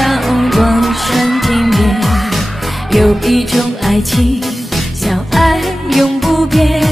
笑光穿天边，有一种爱情叫爱永不变，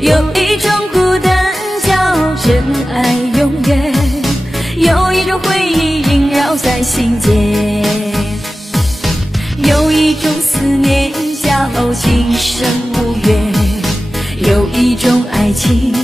有一种孤单叫真爱永远，有一种回忆萦绕在心间，有一种思念叫今生无缘，有一种爱情。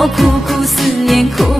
我苦苦思念苦。